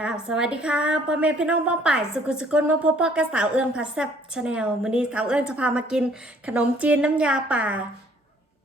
ราบสวัสดีค่ะพ่อแม่พี่น้องป้องป่ายสุขุสุคนมาพบพ่อกับสาวเอื้องพัสแซบชาแนลวันนี้สาวเอื้องจะพามากิน ขนมจีนน้ำยาป่า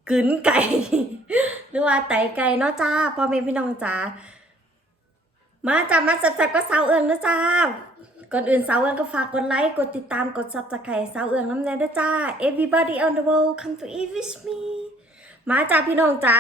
กึนไก่ หรือว่าไตไก่เนาะจ้าพ่อแม่พี่น้องจ้ามาจ้ามาสับสับก็สาวเอื้องนะจ้าก่อนอื่นสาวเอื้องก็ฝากกดไลค์กดติดตามกดซับสไครต์สาวเอื้องน้ำแน่ด้วยจ้า everybody on the world come to eat with me มาจ้าพี่น้องจ้า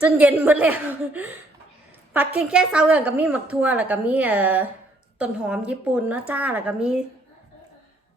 จนเย็นหมดแล้ว ผักแค่แค่เซาเอืองก็มีหมักทั่วแล้วก็มีเอ่อต้นหอมญี่ปุ่นเนาะจ้าแล้วก็มี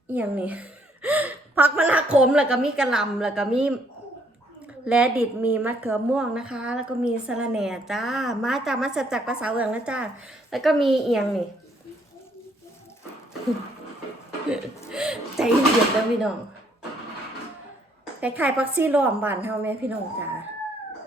เอียงนี่ผักมะนาวขมแล้วก็มีกระลำแล้วก็มีแลดิดมีมะเขือม่วงนะคะ แล้วก็มีสะระแหน่จ้า มาจากมาจากจากภาษาเอืองนะจ้า แล้วก็มีเอียงนี่ ใจเย็นๆนะพี่น้องคล้ายๆพักซี่รวมบานเฮาแม่พี่น้องจ้า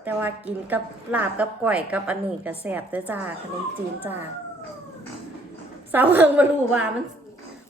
แต่ว่ากินกับลาบกับก่อยกับอันนี้ก็แซ่บเด้อจ้าขนมจีนจ้าสาวเมืองมารู้ว่ามัน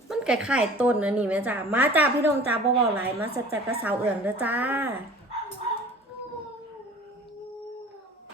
มันคล้ายๆต้นอันนี้แม่จ้ามาจ้าพี่น้องจ้าบ่เว้าหลมาแซ่บๆกับสาวเอืองเด้อจ้า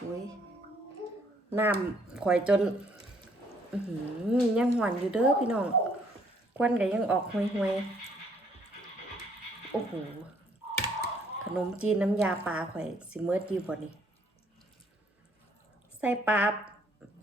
อุ้ยน้ำข่อยจนอือยังหวานอยู่เด้อพี่น้องควันก็ยังออกห่วยๆโอ้โห ขนมจีนน้ำยาปลาข่อยสิเมิดดีบ่นี่ใส่ปลา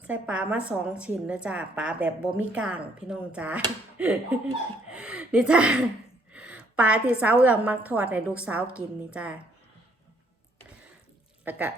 ใส่ปลามาสองชิ้นนะจ้าปลาแบบบ่มีกลาง พี่น้องจ้านี่จ้าปลาที่สาวเอืองมักทอดให้ลูกสาวกินนี่จ้าแล้วก็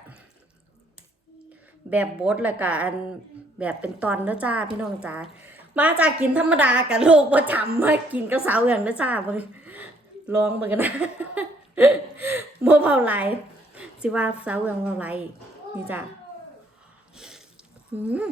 แบบบดแล้วก็อันแบบเป็นตอนนะจ้าพี่น้องจ้ามาจากกินธรรมดากับลูกประจำมากินกับสาวเอืองนะจ้าเบิ่งลองเบิ่งกันนะ โมเผาไหลสิว่าสาวเอืองเผาไหลนี่จ้ะอืม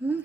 อืม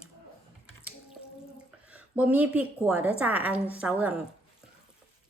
บ่มีพริกขัวด้อจ้าอันเสาเอือง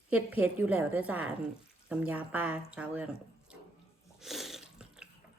เฮ็ดเผ็ดอยู่แล้วเด้อจ้าอันน้ำยาปลาเสาเอือง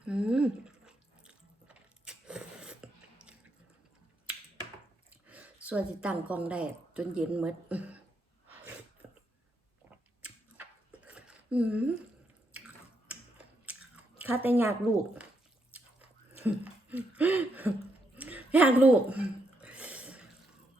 อืมส่วนสิตั้งกองได้จนเย็นหมด อืมข้าแต่อยากลูก อยากลูก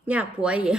อยากผัวอีก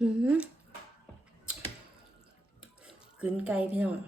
อืมกลืนไก่พี่น้อง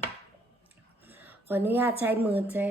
ขออนุญาตใช้มือใช้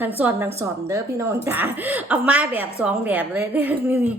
ทั้งสอนทั้งสอนเด้อพี่น้องจ๋าเอาไม้แบบสองแบบเลยเนี่นี่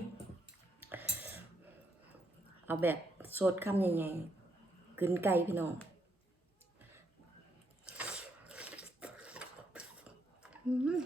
เอาแบบสดคำใหญ่ๆกึนไก่พี่น้องอืม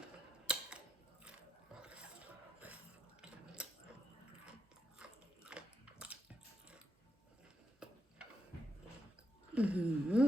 อือหือ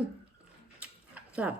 จับ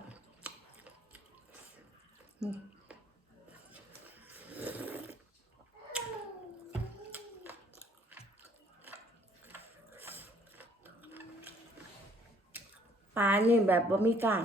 ปลานี่แบบบ่มีกลาง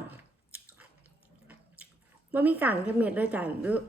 บ่มีกลางจะเม็ดด้วยจ้ะหรือ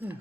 อืม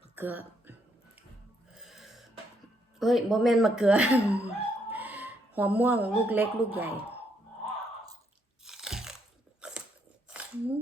มะเขือเอ้ยบ่แม่นมะเขือ หัวม่วงลูกเล็กลูกใหญ่อืม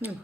อืม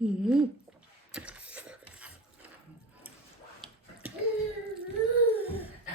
อืม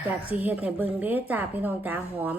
จาก สีเฮ็ดให้เบิ่งเด้จ้าพี่น้องจ้าหอม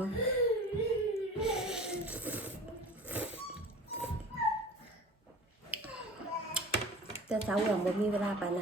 แต่สาวหวงบ่มีเวลาปานไหน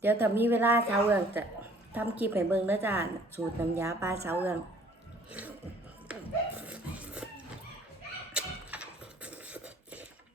เดี๋ยวถ้ามีเวลาสาวเอืองจะทำคลิปให้เบิ่งเด้อจ้าสูตรน้ำยาปลาสาวเอือง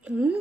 อืม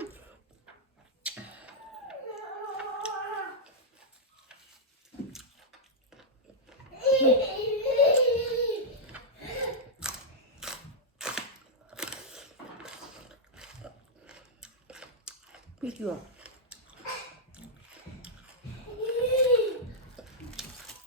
จั่ว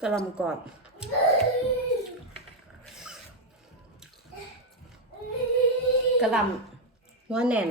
กระลำก่อนกระลำหัวแน่น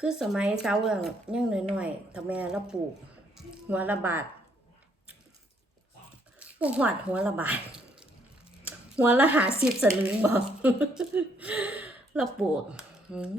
คือสมัยสาวเอืองยังหน้อยๆถ้าแม่เราปลูก หัวละบาทบ่หอดหัวละบาทหัวละหาสิบสลึงบอกเราปลูกอืม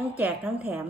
ทั้งแจกทั้งแถม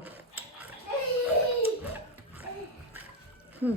อืม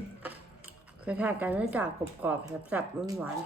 คล้ายๆกันเนื่องจากกรอบๆแซ่บๆหวาน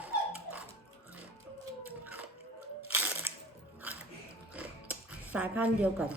สายพันธุ์เดียวกัน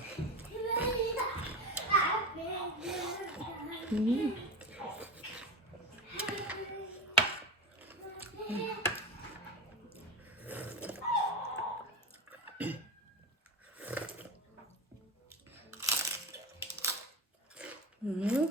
อืม อืม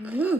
อืม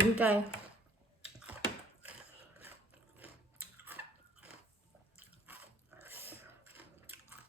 กินไก่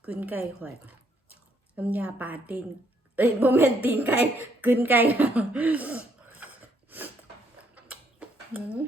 กินไก่ข่อยน้ำยาปลาตีนเอ้ยโมเมนตีนไก่กินไก่อืม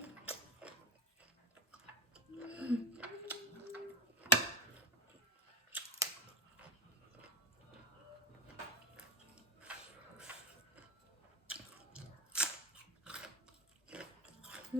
กั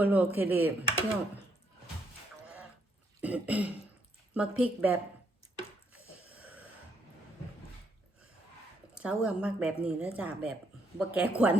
วโลเคเลพี่น้องมักพริกแบบสาวเอือมมักแบบนี้นะจ๊ะแบบบ่แก่ขวัญ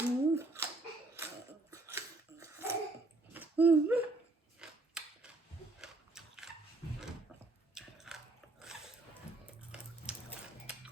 อืมอืม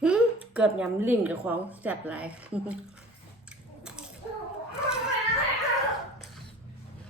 อืมเกื อบยำลิ้นกับของแซ่บหลาย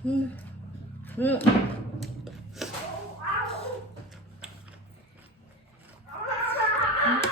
อืมอืม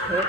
เผ็ด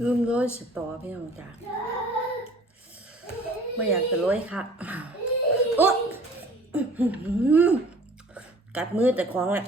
ลืมโรยสตอพี่น้องจ้ะไม่อยากจะโรยค่ะโอ๊ะ กัดมือแต่ของแหละ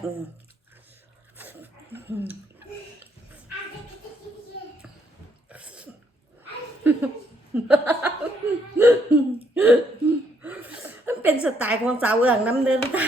มันเป็นสไตล์ของสาวเอืองน้ำเดินตา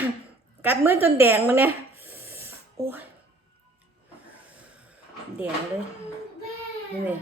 กัดมือจนแดงมันเนี่ย โอ้ยแดงเลย นี่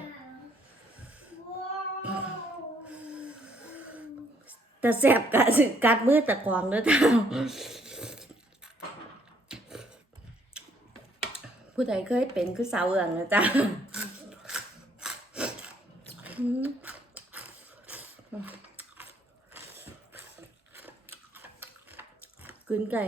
แต่แสบกัดกัดมือแต่กวางเด้อท่า ผู้ใดเคยเป็นคือสาวเอืองนะจ๊ะกลืนไก่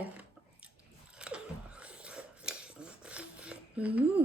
อืม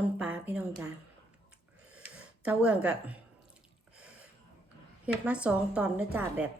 อนปลาพี่น้องจ้าตาเวืองกับเฮ็ดมาสองตอนนะจ้าแบบ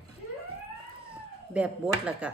แบบบดแล้วก็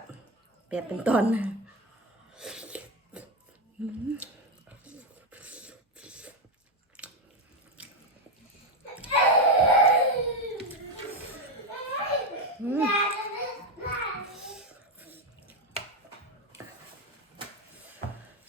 แบบเป็นตอนนะ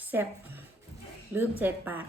แซ่บลืมเจปาก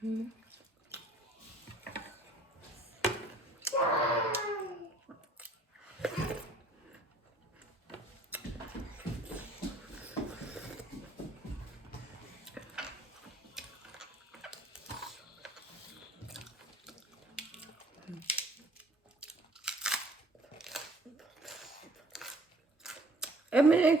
Emily,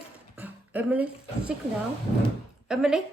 Emily, sick now. Emily.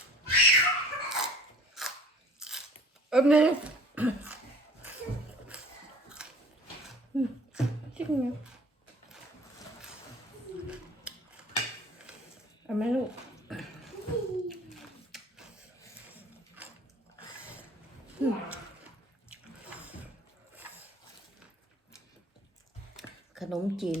ขนมจีน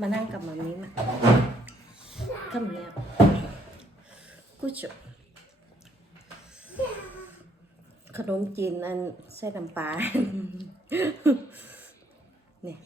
มานั่งกับมามีมาข้ามเนียกูจะขนมจีนอันใส่น้ำปลา เนี่ย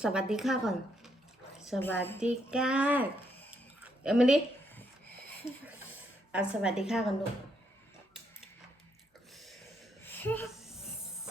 ส วัสดีค่ะก่อน สวัสดีค่ะเอมิลี่อะสวัสดีค่ะก่อนลูก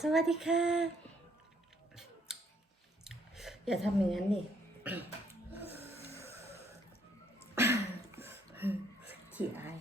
สวัสดีค่ะ อย่าทำอย่างนั้นดิขี้อาย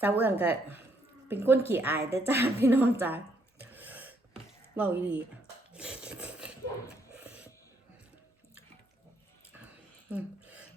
สาวเอื้องก็ เป็นคนขี้อายแต่จ้าพี่น้องจ้าเบาอีหลี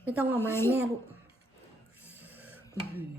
ไม่ต้องเอามาให้แม่ลูกอื้อหือ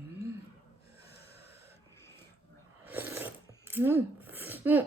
อืมอืม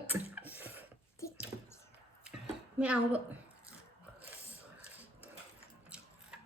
ไม่เอาลูก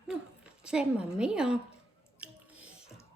อืม xem mà mấy không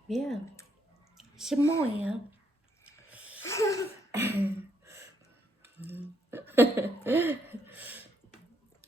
biết không xem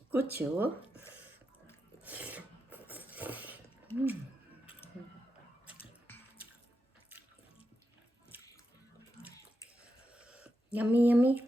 고추. 음. Yummy, yummy.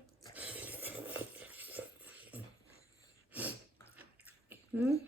음.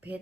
배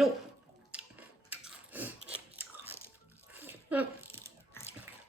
ลูก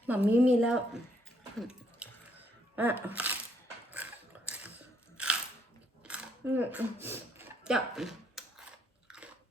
หมามีมีแล้วอ่ะจะ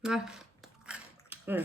มาอืม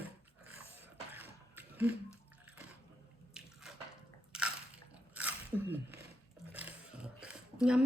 ยำ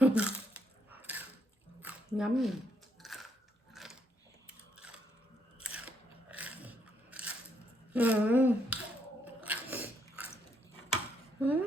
Mm-hmm. งั้มอืมอืม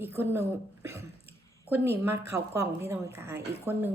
อีกคนหนึ่ง คนนี้มาเขากล่องพี่น้องจ๋าอีกคนหนึ่ง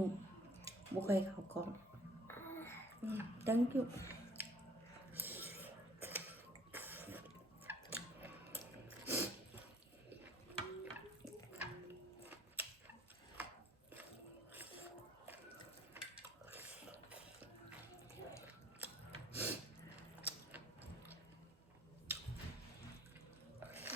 บุเคยเขากล่องอืม thank you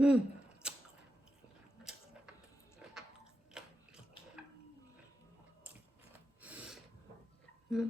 อืม อืม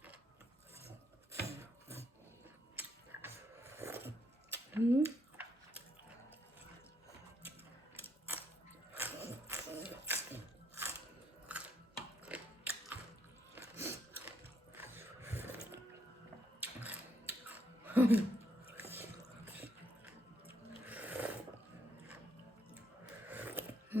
อื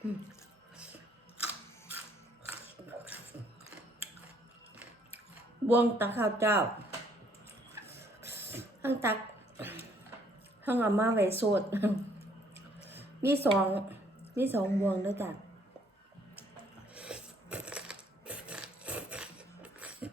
บวงตักข้าวเจ้า ทั้งตัก ทั้งอาม่าไว้สดมีสองมีสองบวงด้วยจ้ะ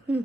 อืม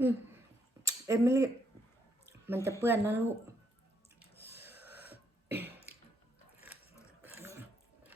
อืม ไม่รีบ มันจะเปื้อนนะลูก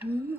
อืม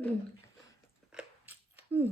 อืมอืม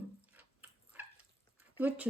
วิชโช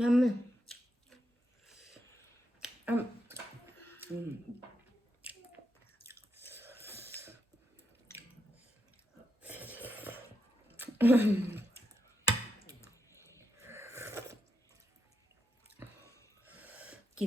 ยำมัน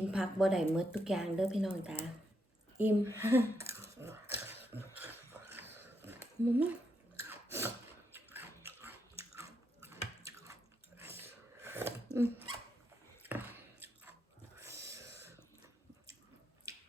กินผักบ่ได้หมดทุกอย่างเด้อพี่น้องจ้าอิ่มมอืม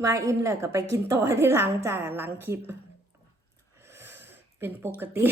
ว่าอิ่มแล้วก็ไปกินต่อที่หลังจ้าหลังคลิป เป็นปกติ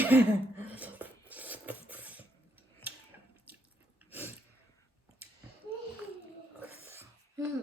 อืม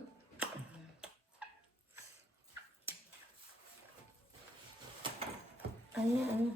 อันนี้อันนี้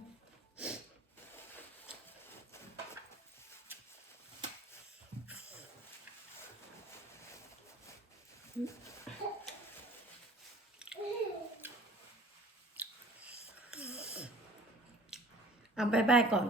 เอาบายบายก่อน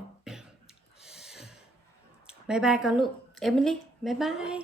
บายบายก่อนลูก เอมิลี่บายบาย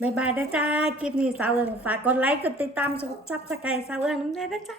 บายบายนะจ้า คลิปนี้สาวเอิงฝากกดไลค์ กดติดตามซับสไครต์สาวเอิงน้ได้นะจ้า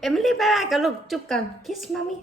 เอมิลี่บายบายกันลูก จุ๊บกัน คิสมามี่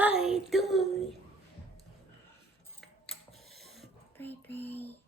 บายดู bye bye.